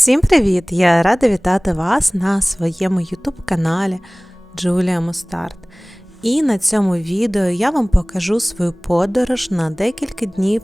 Всім привіт! Я рада вітати вас на своєму YouTube каналі Джулія Мустарт. І на цьому відео я вам покажу свою подорож на декілька днів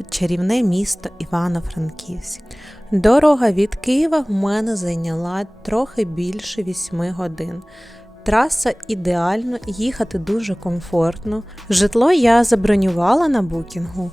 в чарівне місто Івано-Франківськ. Дорога від Києва в мене зайняла трохи більше 8 годин. Траса ідеально, їхати дуже комфортно. Житло я забронювала на букінгу.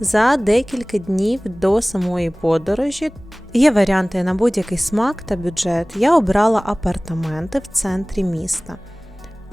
За декілька днів до самої подорожі є варіанти на будь-який смак та бюджет. Я обрала апартаменти в центрі міста.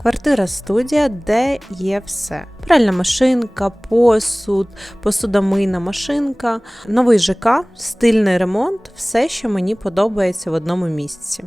Квартира студія, де є все: пральна машинка, посуд, посудомийна машинка, новий ЖК, стильний ремонт все, що мені подобається в одному місці.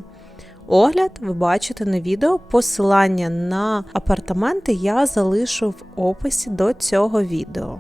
Огляд ви бачите на відео. Посилання на апартаменти я залишу в описі до цього відео.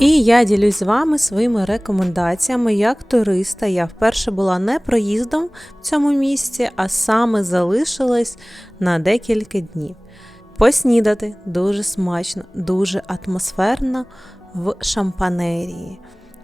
І я ділюсь з вами своїми рекомендаціями як туриста. Я вперше була не проїздом в цьому місці, а саме залишилась на декілька днів. Поснідати дуже смачно, дуже атмосферно в шампанерії,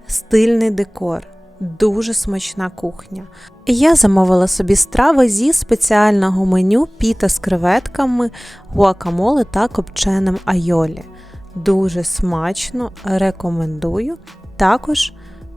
стильний декор. Дуже смачна кухня. Я замовила собі страви зі спеціального меню піта з креветками, гуакамоле та копченим айолі дуже смачно, рекомендую. Також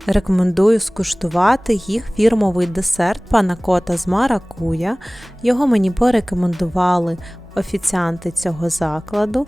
рекомендую скуштувати їх фірмовий десерт панакота з маракуя. Його мені порекомендували офіціанти цього закладу.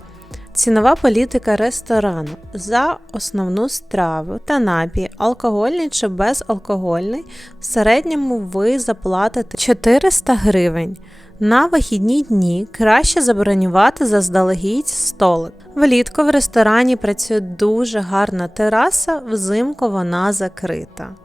Цінова політика ресторану за основну страву та напій, алкогольний чи безалкогольний, в середньому ви заплатите 400 гривень. На вихідні дні краще забронювати заздалегідь столик. Влітку в ресторані працює дуже гарна тераса, взимку вона закрита.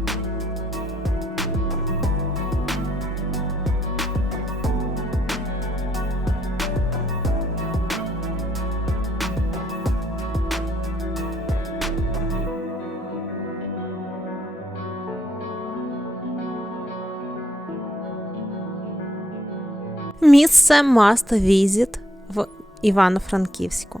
Місце Must Visit в Івано-Франківську.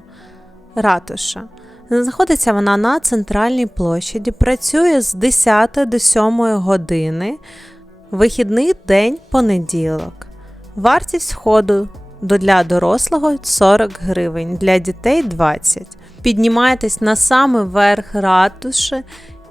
Ратуша. Знаходиться вона на центральній площаді, працює з 10 до 7 години, вихідний день понеділок. Вартість входу для дорослого 40 гривень, для дітей 20. Піднімаєтесь на самий верх ратуші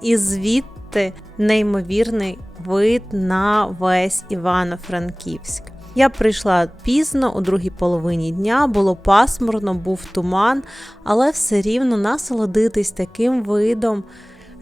і звідти неймовірний вид на весь Івано-Франківськ. Я прийшла пізно, у другій половині дня, було пасмурно, був туман, але все рівно насолодитись таким видом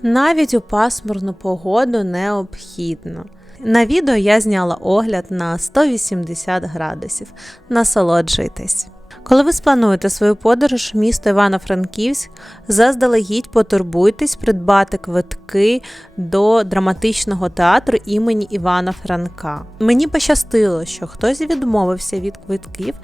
навіть у пасмурну погоду необхідно. На відео я зняла огляд на 180 градусів. Насолоджуйтесь! Коли ви сплануєте свою подорож в місто Івано-Франківськ, заздалегідь потурбуйтесь придбати квитки до драматичного театру імені Івана Франка. Мені пощастило, що хтось відмовився від квитків.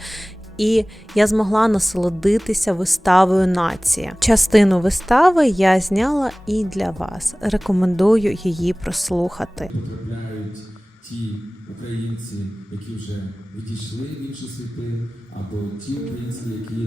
І я змогла насолодитися виставою Нація. Частину вистави я зняла і для вас. Рекомендую її прослухати. потрапляють ті українці, які вже відійшли в інші світи, або ті українці, які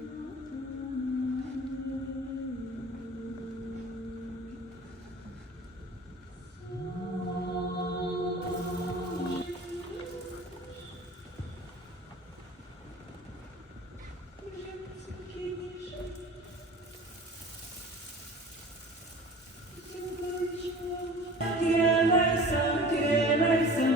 Kyrie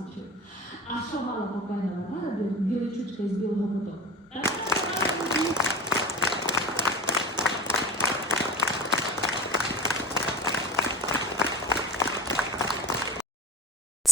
учив. А що мала покойного пара біличучка із білого потоку?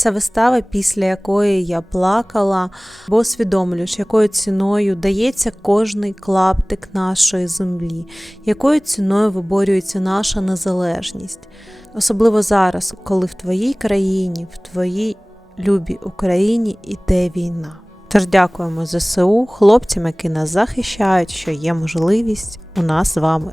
Це вистава, після якої я плакала, бо усвідомлюєш, якою ціною дається кожний клаптик нашої землі, якою ціною виборюється наша незалежність. Особливо зараз, коли в твоїй країні, в твоїй любій Україні іде війна. Тож дякуємо ЗСУ, хлопцям, які нас захищають, що є можливість у нас з вами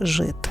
жити.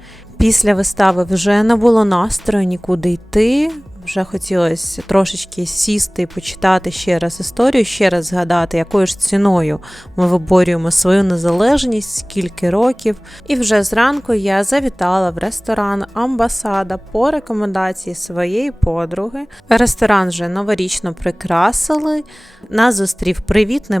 Після вистави вже не було настрою нікуди йти. Вже хотілося трошечки сісти почитати ще раз історію, ще раз згадати, якою ж ціною ми виборюємо свою незалежність, скільки років. І вже зранку я завітала в ресторан Амбасада по рекомендації своєї подруги. Ресторан вже новорічно прикрасили. Нас зустрів привітний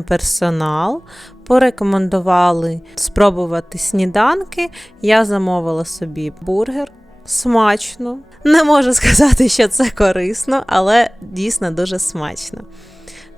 персонал. Порекомендували спробувати сніданки. Я замовила собі бургер. Смачно. Не можу сказати, що це корисно, але дійсно дуже смачно.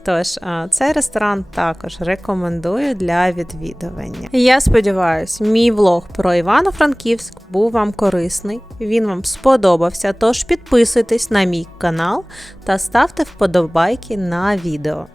Тож, цей ресторан також рекомендую для відвідування. Я сподіваюся, мій влог про Івано-Франківськ був вам корисний, він вам сподобався. Тож підписуйтесь на мій канал та ставте вподобайки на відео.